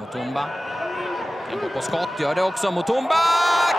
Mutumba. Tempo på skott, gör det också. Mutumba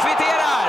kvitterar!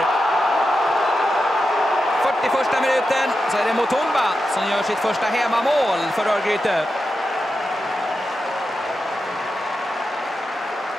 41 minuten så är det Mutumba som gör sitt första hemmamål för Örgryte.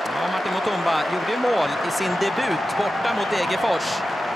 Ja, Martin Mutumba gjorde mål i sin debut borta mot Degerfors.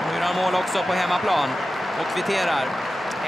Nu gör han mål också på hemmaplan och kvitterar.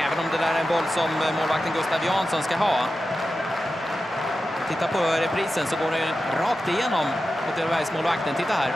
Även om det där är en boll som målvakten Gustav Jansson ska ha. Titta på reprisen så går den rakt igenom Åtvidabergsmålvakten. Titta här.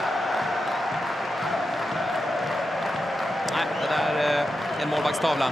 Nej, det där eh, är en målvaktstavla.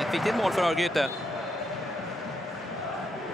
Ett viktigt mål för Örgryte.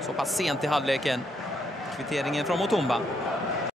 Så pass sent i halvleken. Kvitteringen från Mutumba.